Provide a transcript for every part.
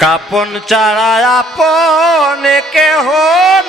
কাপন চারা আপন কেহ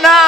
নাই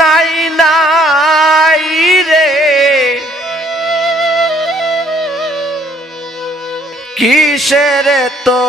নাই নাই রে। কিসের তো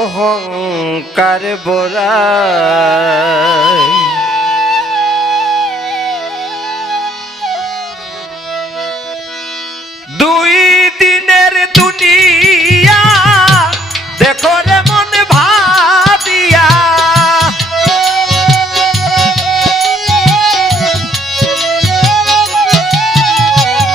অহংকার বোরাই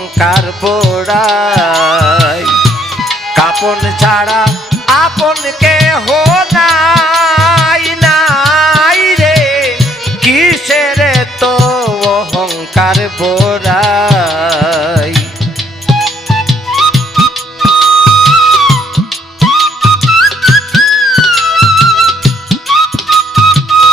অহংকার পোড়াই কাপন ছাড়া আপন কে হো নাই নাই রে। কিসের তো অহংকার বোড়াই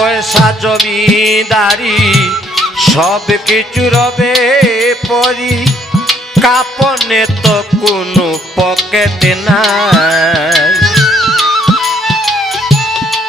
পয়সা জমিদারি, সব কিছু রবে পরি। কাপনে তো কোনো পকেট নাই।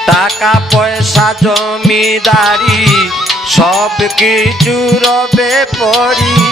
টাকা, পয়সা, জমিদারি, সব কিছু রবে পরি।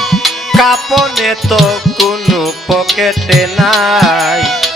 কাপনে তো কোনো পকেট নাই।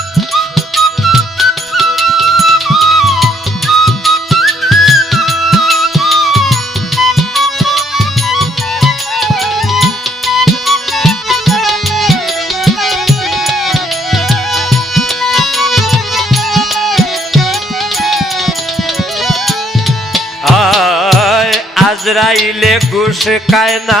আজরাইলে ঘুষ খায় না।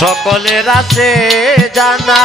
সকলের আছে জানা,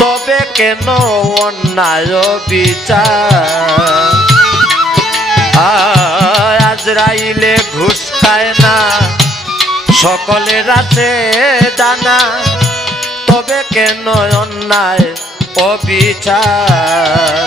তবে কেন অন্যায় বিচার আজরাইলে ঘুষ খায় না, সকলের আছে জানা, তবে কেন অন্যায় অবিচার?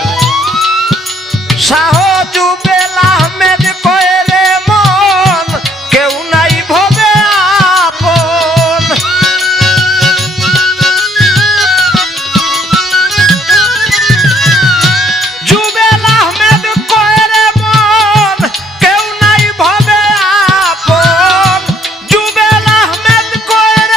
শাহ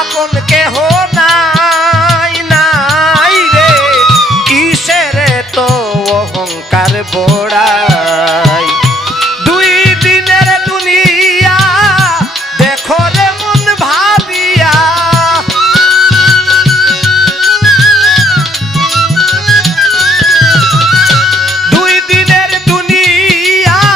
আপন কেহ নাই নাই রে। কিসের তো অহংকার বোড়াই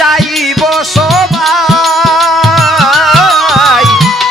যাইব সবাই।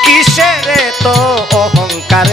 কিসের তো অহংকার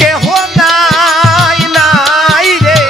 কেহ নাই রে।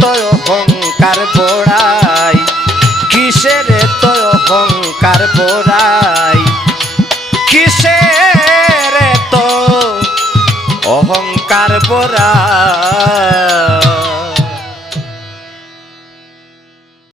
তো অহংকার তো অহংকার কিসের তো অহংকার বড়াই